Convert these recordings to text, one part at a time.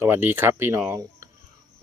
สวัสดีครับพี่น้อง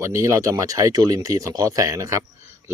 วันนี้เราจะมาใช้จุลินทรีย์สังเคราะห์แสงนะครับ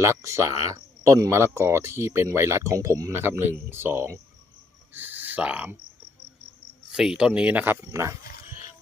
รักษาต้นมะละกอที่เป็นไวรัสของผมนะครับหนึ่งสองสามสี่ต้นนี้นะครับนะ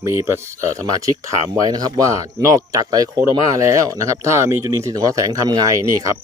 มีประสมาชิกถามไว้นะครับ ว่านอกจากไตรโคโดมาแล้วนะครับ ถ้ามีจุลินทรีย์สังเคราะห์แสงทำไงนี่ครับ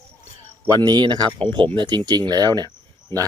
วันนี้นะครับของผมเนี่ยจริง ๆ แล้วเนี่ยนะ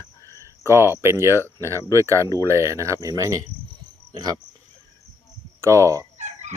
ก็เป็นเยอะนะครับด้วยการดูแลนะครับ เห็นไหมนี่นะครับ ก็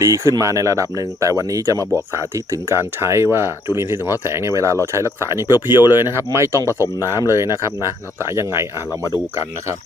ดีขึ้นมาในระดับหนึ่ง แต่วันนี้จะมาบอกสาธิตถึงการใช้ว่าจุลินทรีย์สังเคราะห์แสงเนี่ยเวลาเราใช้รักษาเนี่ยเพียวๆเลยนะครับ ไม่ต้องผสมน้ำเลยนะครับนะรักษายังไงอะเรามาดูกันนะครับ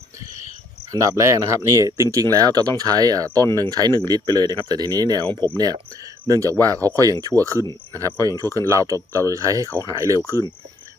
อันดับแรกนะครับ นี่จริง ๆ แล้วจะต้องใช้อ่าต้นหนึ่งใช้หนึ่งลิตรไปเลยนะครับ แต่ทีนี้เนี่ยของผมเนี่ยเนื่องจากว่าเขาค่อยยังชั่วขึ้นนะครับค่อยยังชั่วขึ้นเราจะเราจะใช้ให้เขาหายเร็วขึ้น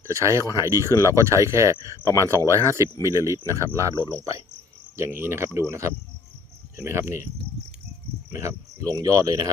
จะใช้ให้เขาหายดีขึ้น เราก็ใช้แค่ประมาณ 250มิลลิลิตรนะครับราดลดลงไป อย่างนี้นะครับดูนะครับ เห็นไหมครับนี่ ลงยอดเลยนะครับ